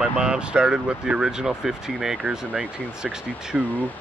My mom started with the original 15 acres in 1962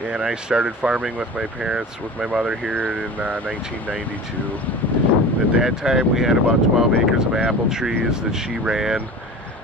and I started farming with my parents, with my mother here in uh, 1992. At that time we had about 12 acres of apple trees that she ran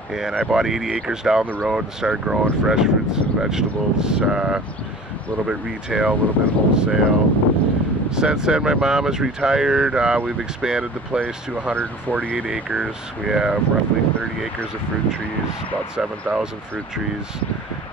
and I bought 80 acres down the road and started growing fresh fruits and vegetables, uh, a little bit retail, a little bit wholesale. Since then my mom is retired, uh, we've expanded the place to 148 acres. We have roughly 30 acres of fruit trees, about 7,000 fruit trees,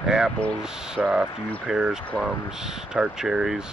apples, a uh, few pears, plums, tart cherries,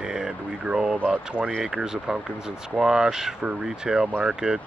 and we grow about 20 acres of pumpkins and squash for retail market,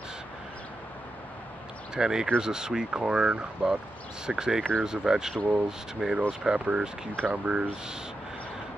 10 acres of sweet corn, about 6 acres of vegetables, tomatoes, peppers, cucumbers,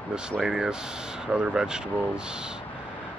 miscellaneous other vegetables.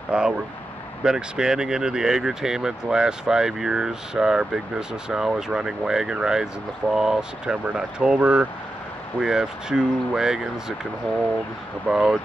Uh, we've been expanding into the agri-tainment the last five years. Our big business now is running wagon rides in the fall, September and October. We have two wagons that can hold about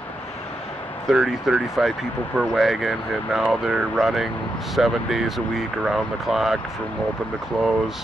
30, 35 people per wagon, and now they're running seven days a week around the clock from open to close.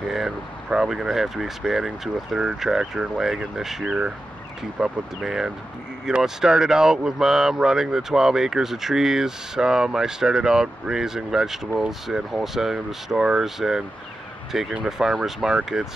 And probably going to have to be expanding to a third tractor and wagon this year keep up with demand. You know, it started out with mom running the 12 acres of trees. Um, I started out raising vegetables and wholesaling them to stores and taking them to farmers markets.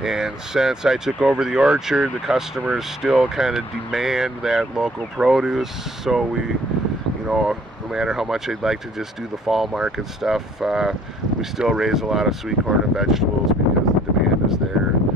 And since I took over the orchard, the customers still kind of demand that local produce. So we, you know, no matter how much I'd like to just do the fall market stuff, uh, we still raise a lot of sweet corn and vegetables because the demand is there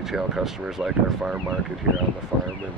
retail customers like our farm market here on the farm. And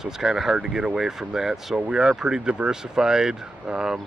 so it's kind of hard to get away from that. So we are pretty diversified. Um,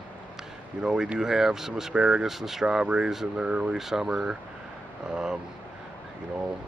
you know, we do have some asparagus and strawberries in the early summer. Um, you know,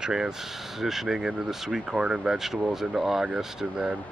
transitioning into the sweet corn and vegetables into August, and then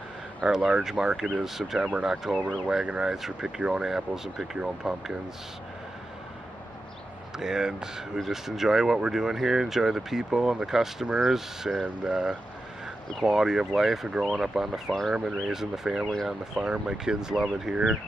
our large market is September and October. The wagon rides for pick your own apples and pick your own pumpkins and we just enjoy what we're doing here, enjoy the people and the customers and uh, the quality of life and growing up on the farm and raising the family on the farm. My kids love it here.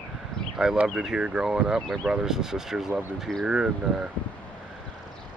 I loved it here growing up. My brothers and sisters loved it here and uh,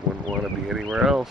wouldn't want to be anywhere else.